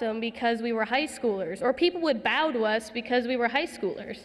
awesome because we were high schoolers, or people would bow to us because we were high schoolers.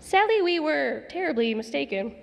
Sadly, we were terribly mistaken.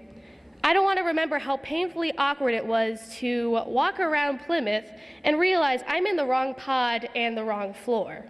I don't want to remember how painfully awkward it was to walk around Plymouth and realize I'm in the wrong pod and the wrong floor.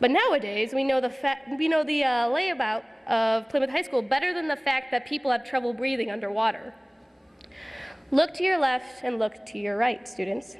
But nowadays, we know the, we know the uh, layabout of Plymouth High School better than the fact that people have trouble breathing underwater. Look to your left and look to your right, students.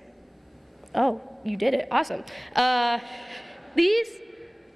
Oh, you did it. Awesome. Uh, these,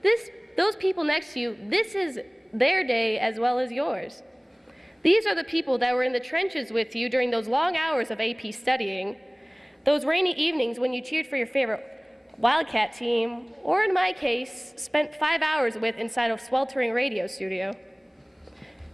this, those people next to you, this is their day as well as yours. These are the people that were in the trenches with you during those long hours of AP studying, those rainy evenings when you cheered for your favorite Wildcat team, or in my case, spent five hours with inside a sweltering radio studio.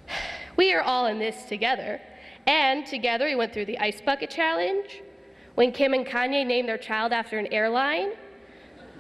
We are all in this together, and together we went through the Ice Bucket Challenge, when Kim and Kanye named their child after an airline,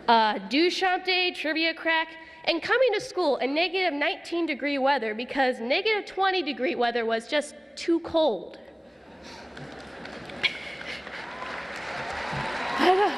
uh, Duchamp Day, Trivia Crack, and coming to school in negative 19 degree weather because negative 20 degree weather was just too cold.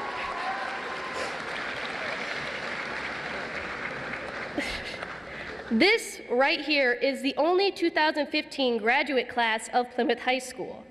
This right here is the only 2015 graduate class of Plymouth High School.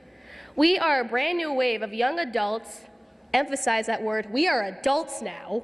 We are a brand new wave of young adults, emphasize that word, we are adults now.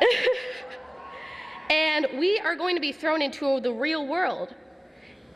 and we are going to be thrown into the real world.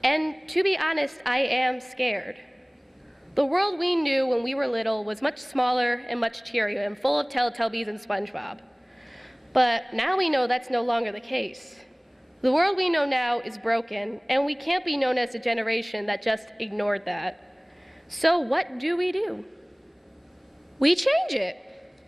And to be honest, I am scared. The world we knew when we were little was much smaller and much cheerier and full of Teletubbies and SpongeBob. But now we know that's no longer the case. The world we know now is broken, and we can't be known as a generation that just ignored that. So what do we do? We change it.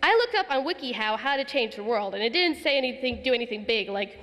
I looked up on WikiHow how to change the world, and it didn't say anything, do anything big, like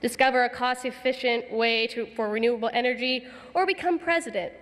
discover a cost-efficient way to, for renewable energy or become president.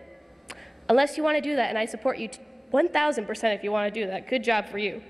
Unless you want to do that, and I support you 1,000% if you want to do that. Good job for you.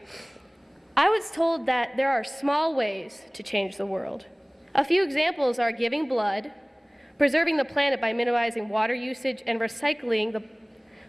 I was told that there are small ways to change the world. A few examples are giving blood, preserving the planet by minimizing water usage, and recycling, the,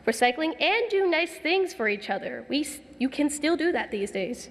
recycling and do nice things for each other. We, you can still do that these days.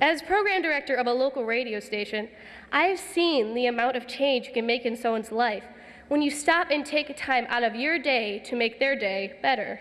As program director of a local radio station, I've seen the amount of change you can make in someone's life when you stop and take time out of your day to make their day better.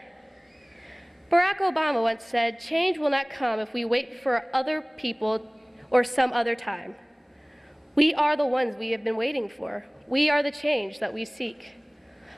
Barack Obama once said, change will not come if we wait for other people or some other time. We are the ones we have been waiting for. We are the change that we seek.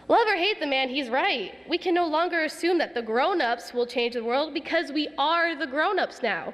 Love or hate the man, he's right. We can no longer assume that the grown ups will change the world because we are the grown ups now.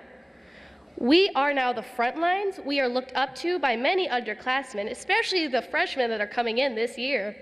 We are now the front lines. We are looked up to by many underclassmen, especially the freshmen that are coming in this year.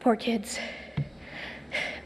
Poor kids.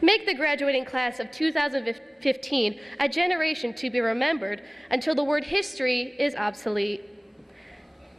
Make the graduating class of 2015 a generation to be remembered until the word history is obsolete.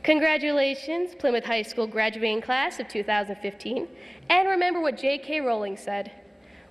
Congratulations, Plymouth High School graduating class of 2015. And remember what J.K. Rowling said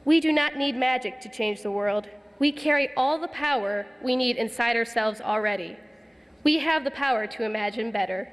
We do not need magic to change the world. We carry all the power we need inside ourselves already. We have the power to imagine better.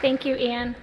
Thank you, Anne.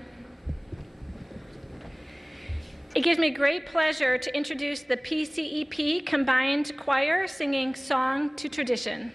It gives me great pleasure to introduce the PCEP Combined Choir singing Song to Tradition.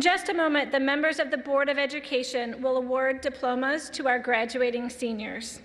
In just a moment, the members of the Board of Education will award diplomas to our graduating seniors.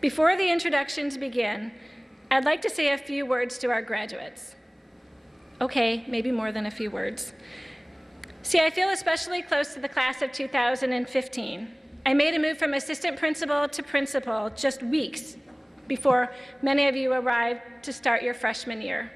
Before the introductions begin, I'd like to say a few words to our graduates. Okay, maybe more than a few words. See, I feel especially close to the class of 2015. I made a move from assistant principal to principal just weeks before many of you arrived to start your freshman year.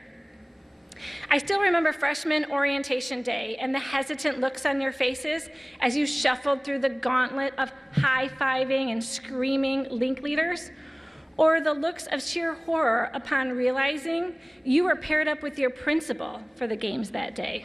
I still remember freshman orientation day and the hesitant looks on your faces as you shuffled through the gauntlet of high fiving and screaming link leaders, or the looks of sheer horror upon realizing you were paired up with your principal for the games that day.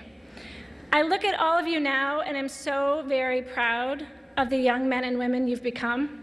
I look at all of you now and am so very proud of the young men and women you've become.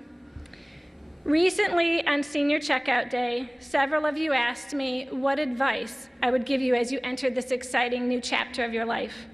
Recently, on senior checkout day, several of you asked me what advice I would give you as you entered this exciting new chapter of your life.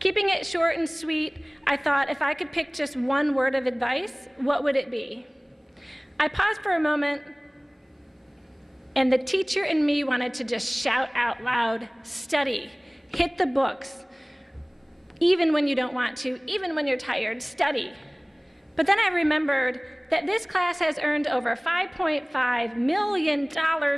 Keeping it short and sweet, I thought if I could pick just one word of advice, what would it be? I paused for a moment, and the teacher in me wanted to just shout out loud study, hit the books. Even when you don't want to, even when you're tired, study. But then I remembered that this class has earned over $5.5 million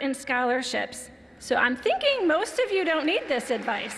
in scholarships. So I'm thinking most of you don't need this advice.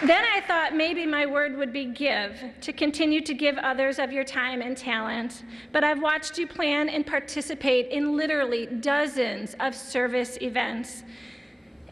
Then I thought maybe my word would be give, to continue to give others of your time and talent. But I've watched you plan and participate in literally dozens of service events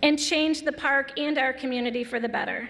and change the park and our community for the better.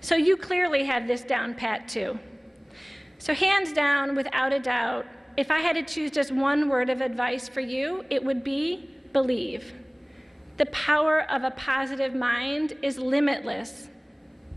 So you clearly have this down pat too. So, hands down, without a doubt, if I had to choose just one word of advice for you, it would be believe. The power of a positive mind is limitless,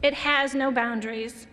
it has no boundaries.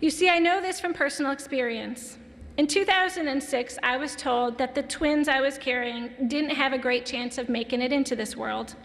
You see, I know this from personal experience. In 2006, I was told that the twins I was carrying didn't have a great chance of making it into this world.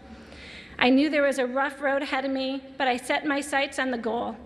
I knew there was a rough road ahead of me, but I set my sights on the goal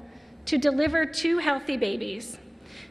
to deliver two healthy babies.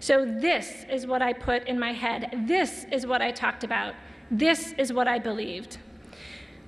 So, this is what I put in my head. This is what I talked about. This is what I believed.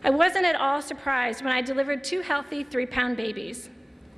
I wasn't at all surprised when I delivered two healthy three pound babies.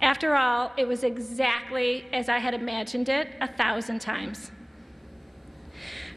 After all, it was exactly as I had imagined it a thousand times.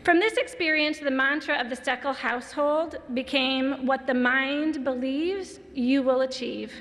From this experience, the mantra of the Steckel household became what the mind believes, you will achieve.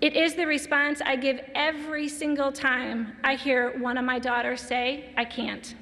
It is the response I give every single time I hear one of my daughters say, I can't.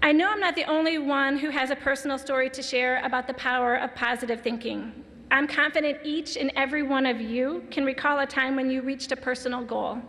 I know I'm not the only one who has a personal story to share about the power of positive thinking. I'm confident each and every one of you can recall a time when you reached a personal goal.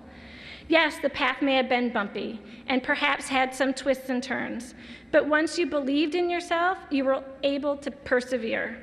Yes, the path may have been bumpy and perhaps had some twists and turns, but once you believed in yourself, you were able to persevere.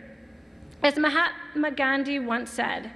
As Mahatma Gandhi once said,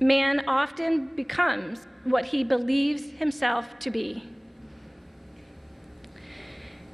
man often becomes what he believes himself to be.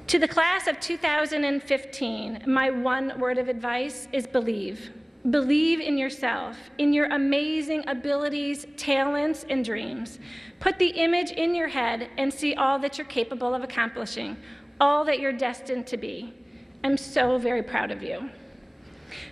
To the class of 2015, my one word of advice is believe. Believe in yourself, in your amazing abilities, talents, and dreams. Put the image in your head and see all that you're capable of accomplishing, all that you're destined to be. I'm so very proud of you.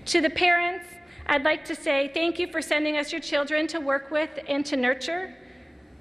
To the parents, I'd like to say thank you for sending us your children to work with and to nurture.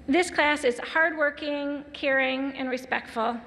This class is hardworking, caring, and respectful.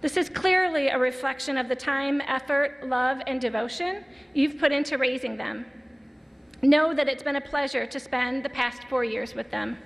This is clearly a reflection of the time, effort, love, and devotion you've put into raising them. Know that it's been a pleasure to spend the past four years with them.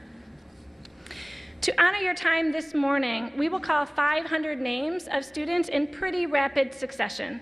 To honor your time this morning, we will call 500 names of students in pretty rapid succession.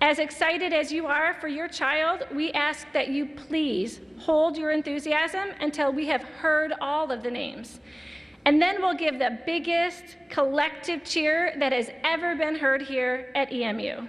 As excited as you are for your child, we ask that you please hold your enthusiasm until we have heard all of the names. And then we'll give the biggest collective cheer that has ever been heard here at EMU.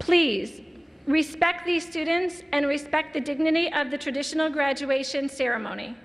Please respect these students and respect the dignity of the traditional graduation ceremony.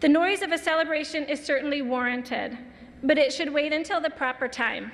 The noise of a celebration is certainly warranted, but it should wait until the proper time.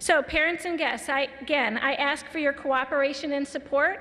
So, parents and guests, I, again, I ask for your cooperation and support.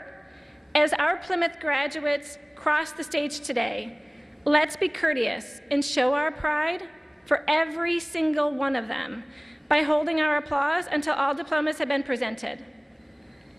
As our Plymouth graduates cross the stage today, let's be courteous and show our pride for every single one of them by holding our applause until all diplomas have been presented.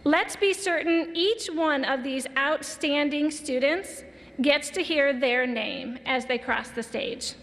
Let's be certain each one of these outstanding students gets to hear their name as they cross the stage.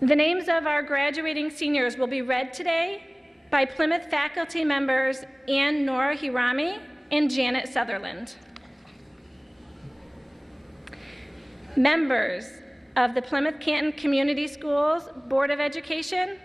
The names of our graduating seniors will be read today by Plymouth faculty members Ann Nora Hirami and Janet Sutherland. Members of the Plymouth Canton Community Schools Board of Education,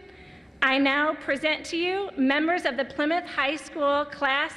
I now present to you members of the Plymouth High School class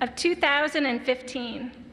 of 2015.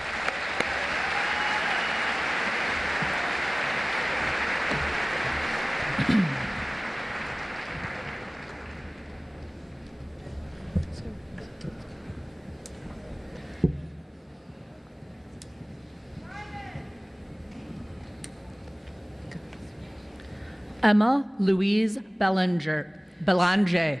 Emma Louise Bellinger, Belanger.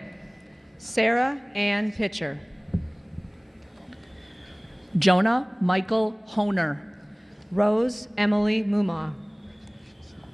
Sarah Ann Pitcher. Jonah Michael Honer. Rose Emily Muma.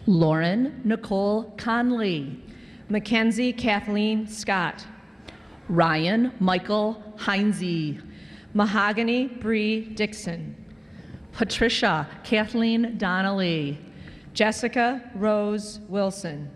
Lauren Nicole Conley. Mackenzie Kathleen Scott. Ryan Michael Heinze. Mahogany Bree Dixon. Patricia Kathleen Donnelly. Jessica Rose Wilson.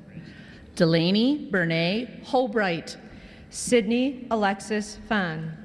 Delaney Bernay Holbright. Sydney Alexis Fan.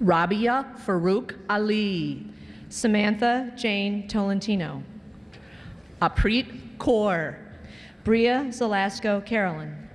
Rabia Farouk Ali. Samantha Jane Tolentino. Aprit Kaur. Bria Zelasco Carolyn.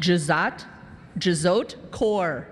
Jazat Jazot Kaur.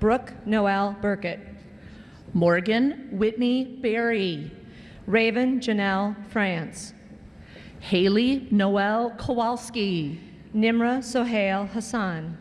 Brooke Noel Burkett. Morgan Whitney Berry. Raven Janelle France. Haley Noel Kowalski. Nimra Sohail Hassan.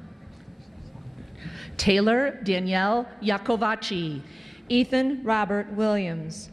Taylor Danielle Yakovaci. Ethan Robert Williams.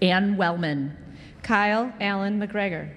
Ann Wellman. Kyle Allen McGregor.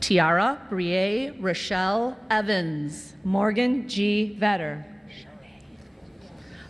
Tiara Brie Rochelle Evans. Morgan G. Vetter.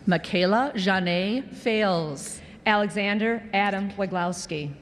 Michaela Janae Fales. Alexander Adam Weglowski.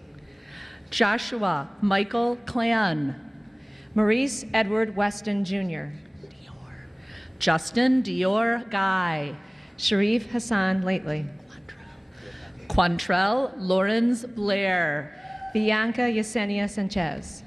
Joshua Michael Clan. Maurice Edward Weston Jr. Justin Dior Guy. Sharif Hassan Lately. Quantrell Lawrence Blair. Bianca Yesenia Sanchez.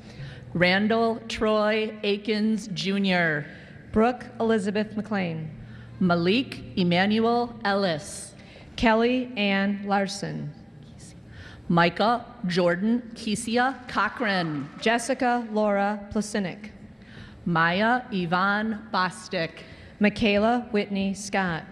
Randall Troy Akins Jr. Brooke Elizabeth McLean. Malik Emmanuel Ellis. Kelly Ann Larson. Micah Jordan Kesia Cochran. Jessica Laura Plasinic. Maya Yvonne Bostic. Michaela Whitney Scott.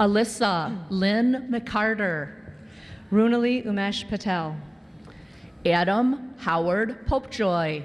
Alyssa Lynn McCarter. Runali Umesh Patel. Adam Howard Popejoy.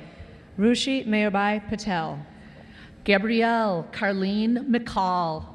Rushi Mayurbai Patel. Gabrielle Carlene McCall.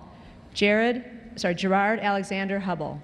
Jared, sorry, Gerard Alexander Hubble.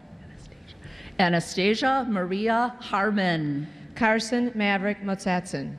Anastasia Maria Harmon. Carson Maverick Motsatson.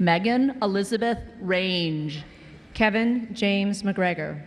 Megan Elizabeth Range. Kevin James McGregor.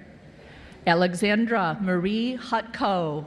Alexandra Marie Hutko.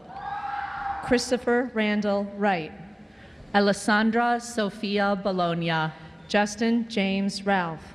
Christopher Randall Wright. Alessandra Sophia Bologna. Justin James Ralph.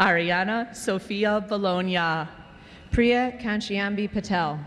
Ariana Sophia Bologna. Priya Kanshiambi Patel.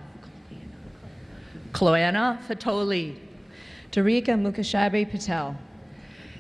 Cloanna Fatoli. Darika Mukashabi Patel.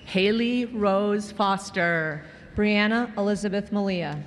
Haley Rose Foster. Brianna Elizabeth Malia.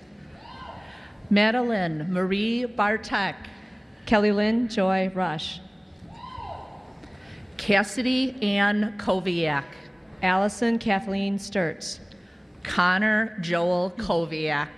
Madeline Marie Bartek. Kelly Lynn Joy Rush. Cassidy Ann Koviak. Allison Kathleen Sturts. Connor Joel Koviak.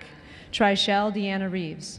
Trishelle Deanna Reeves.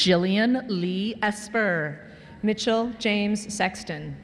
Jillian Lee Esper. Mitchell James Sexton.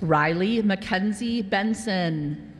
Riley Mackenzie Benson.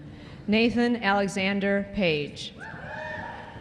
Nathan Alexander Page.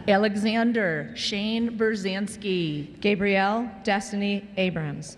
Alexander Shane Berzanski. Gabrielle Destiny Abrams.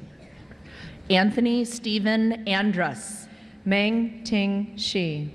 Anthony Stephen Andrus. Meng Ting Shi.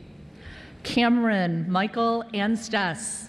Cameron Michael Anstes.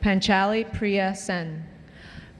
Panchali Priya Sen.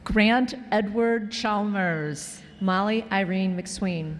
Grant Edward Chalmers. Molly Irene McSween.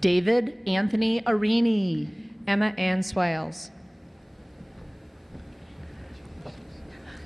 David Anthony Arini. Emma Ann Swales.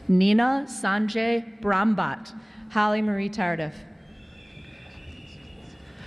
Nina Sanjay Brambat. Holly Marie Tardif.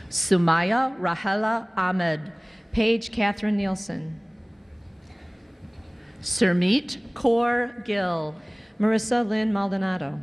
Sumaya Rahela Ahmed. Paige Catherine Nielsen. Surmeet Kaur Gill. Marissa Lynn Maldonado.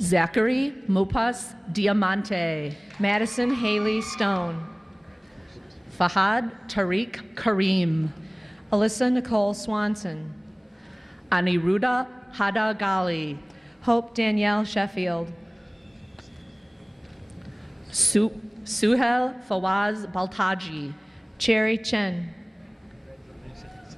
Zachary Mupas Diamante. Madison Haley Stone. Fahad Tariq Kareem. Alyssa Nicole Swanson. Aniruddha Hadagali. Hope Danielle Sheffield. Su- Suhel Fawaz Baltaji. Cherry Chen.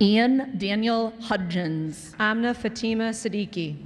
Ian Daniel Hudgens. Amna Fatima Siddiqui.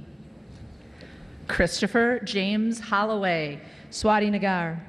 Christopher James Holloway. Swati Nagar.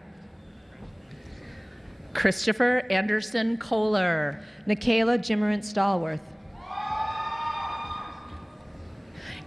Christopher Anderson Kohler. Nikayla Jimmerant Stallworth.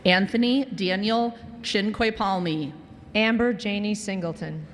Anthony Daniel Chinque Palmy. Amber Janie Singleton.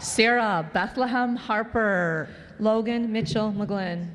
Sarah Bethlehem Harper. Logan Mitchell McGlynn.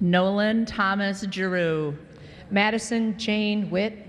Nolan Thomas Giroux. Madison Jane Witt.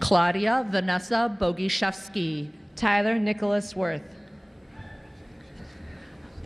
Claudia Vanessa Bogiszewski. Tyler Nicholas Worth.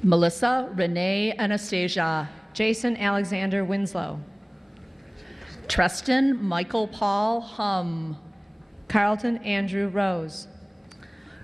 Melissa Renee Anastasia. Jason Alexander Winslow. Treston Michael Paul Hum. Carlton Andrew Rose.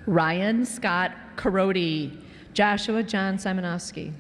Ryan Scott Carodi. Joshua John Simonowski.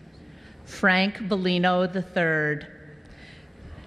Frank Bellino III.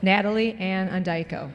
Natalie Ann Undyko.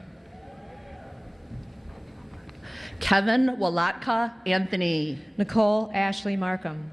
Kevin Walatka Anthony. Nicole Ashley Markham.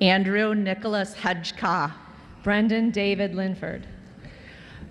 Andrew Nicholas Hedgeka. Brendan David Linford.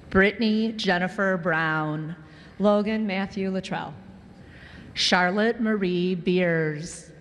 Brittany Jennifer Brown. Logan Matthew Luttrell. Charlotte Marie Beers.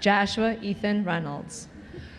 Joshua Ethan Reynolds.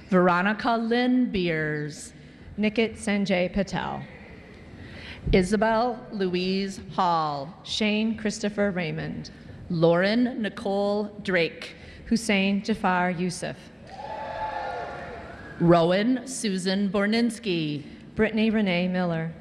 Veronica Lynn Beers. Nikit Sanjay Patel. Isabel Louise Hall. Shane Christopher Raymond. Lauren Nicole Drake. Hussein Jafar Youssef. Rowan Susan Borninski. Brittany Renee Miller.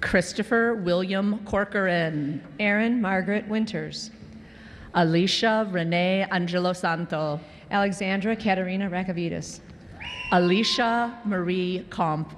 Christopher William Corcoran. Aaron Margaret Winters. Alicia Renee Angelo Santo. Alexandra Katerina Rakavitas. Alicia Marie Comp.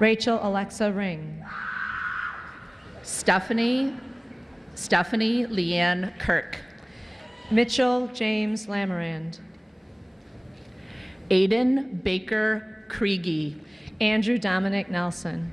Rachel Alexa Ring. Stephanie Stephanie Leanne Kirk. Mitchell James Lamarand. Aiden Baker Kriege. Andrew Dominic Nelson.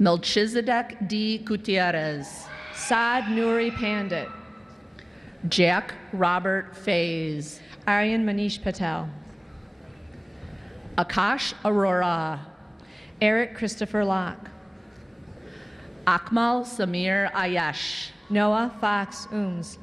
Melchizedek D. Gutierrez. Saad Nuri Pandit. Jack Robert Fays. Aryan Manish Patel. Akash Aurora. Eric Christopher Locke. Akmal Samir Ayesh. Noah Fox Ooms.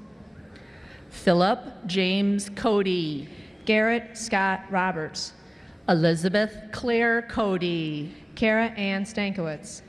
Philip James Cody. Garrett Scott Roberts. Elizabeth Claire Cody. Kara Ann Stankiewicz.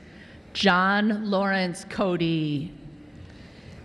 John Lawrence Cody.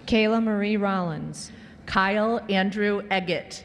Kayla Marie Rollins. Kyle Andrew Eggett.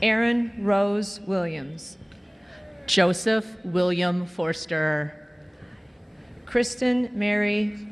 Aaron Rose Williams. Joseph William Forster. Kristen Mary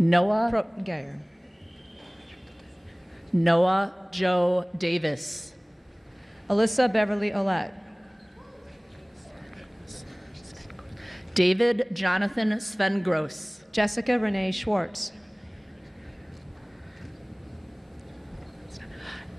Noah Propgeyer. Noah Joe Davis. Alyssa Beverly Olette. David Jonathan Svengross. Jessica Renee Schwartz.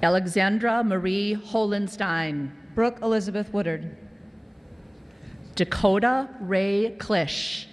Alexandra Marie Holenstein. Brooke Elizabeth Woodard. Dakota Ray Klish.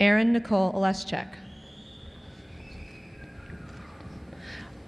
Erin Nicole Oleschek.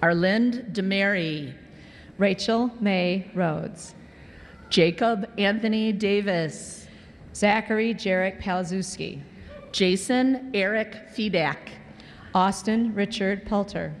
Arlind DeMary, Rachel May Rhodes. Jacob Anthony Davis, Zachary Jarek Palazewski. Jason Eric Fedak, Austin Richard Pulter.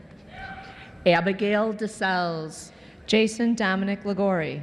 Abigail DeSales, Jason Dominic Ligori.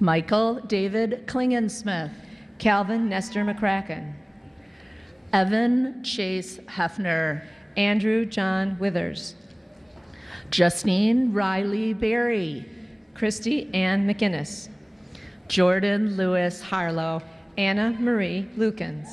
Michael David Klingensmith, Calvin Nestor McCracken. Evan Chase Hefner, Andrew John Withers. Justine Riley Berry, Christy Ann McInnes. Jordan Lewis Harlow, Anna Marie Lukens.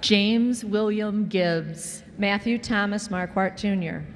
James William Gibbs, Matthew Thomas Marquardt Jr.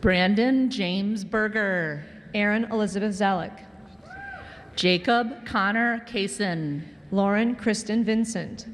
Brandon James Berger, Aaron Elizabeth Zellick. Jacob Connor Kaysen, Lauren Kristen Vincent.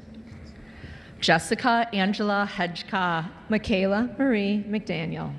Jessica Angela Hedgeka, Michaela Marie McDaniel.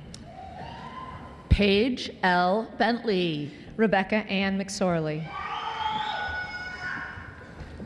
Paige L. Bentley, Rebecca Ann McSorley.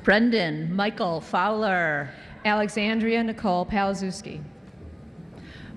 Brendan Michael Fowler, Alexandria Nicole Palazewski.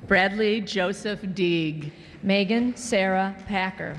Bradley Joseph Deeg, Megan Sarah Packer.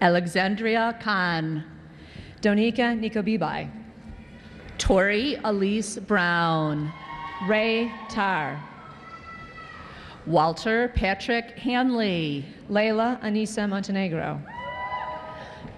Alexandria Khan, Donika Nikobibai. Tori Elise Brown, Ray Tar. Walter Patrick Hanley, Layla Anissa Montenegro.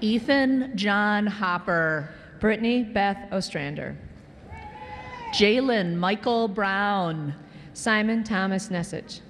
Ethan John Hopper, Brittany Beth Ostrander. Jalen Michael Brown, Simon Thomas Nessich.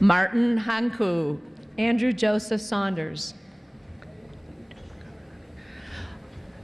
Martin Hanku, Andrew Joseph Saunders.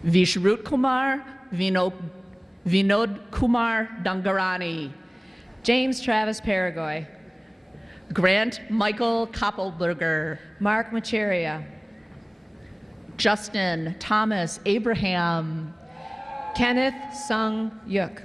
Vishrut Kumar Vino, Vinod Kumar Dangarani, James Travis Paragoy. Grant Michael Koppelberger, Mark Macheria. Justin Thomas Abraham, Kenneth Sung Yuk.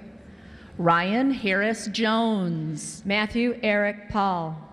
Ryan Harris Jones, Matthew Eric Paul.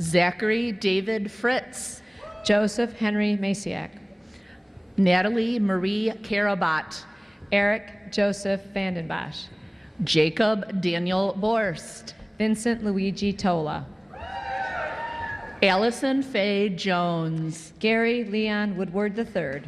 Zachary David Fritz, Joseph Henry Masiak. Natalie Marie Karabat, Eric Joseph Vandenbosch. Jacob Daniel Borst, Vincent Luigi Tola. Allison Faye Jones, Gary Leon Woodward III.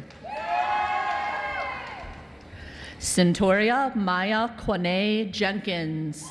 Centoria Maya Quane Jenkins,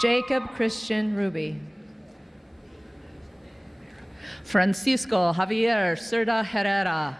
Jacob Christian Ruby. Francisco Javier Cerda Herrera,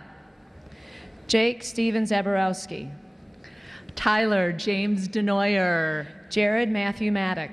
Jake Stevens Zaborowski. Tyler James Denoyer, Jared Matthew Maddock.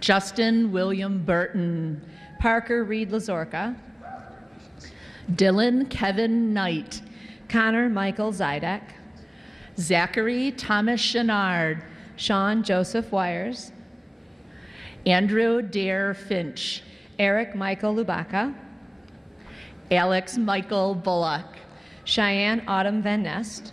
Justin William Burton, Parker Reed Lazorka. Dylan Kevin Knight, Connor Michael Zidek. Zachary Thomas Chenard, Sean Joseph Wires. Andrew Dare Finch, Eric Michael Lubaka. Alex Michael Bullock, Cheyenne Autumn Van Nest.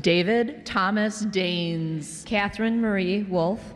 David Thomas Danes, Catherine Marie Wolf.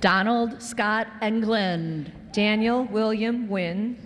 Donald Scott Englund, Daniel William Wynn.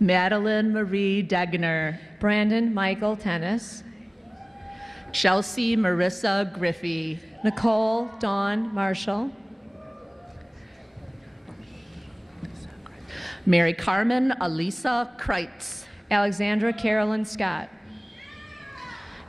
Madeline Marie Degner, Brandon Michael Tennis. Chelsea Marissa Griffey, Nicole Dawn Marshall. Mary Carmen Alisa Kreitz, Alexandra Carolyn Scott.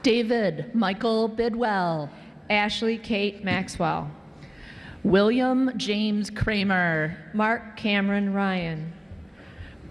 David Michael Bidwell, Ashley Kate Maxwell. William James Kramer, Mark Cameron Ryan.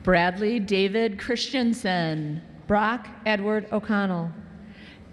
Bradley David Christensen, Brock Edward O'Connell.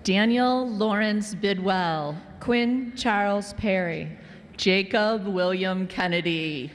Daniel Lawrence Bidwell, Quinn Charles Perry. Jacob William Kennedy,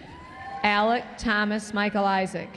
Alec Thomas Michael Isaac.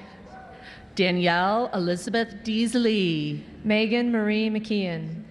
Danielle Elizabeth Deasley, Megan Marie McKeon.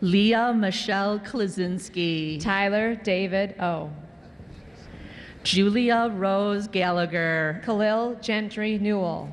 Leah Michelle Klaczynski, Tyler David O. Julia Rose Gallagher, Khalil Gentry Newell.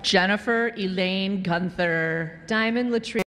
Jennifer Elaine Gunther, Diamond Latrice.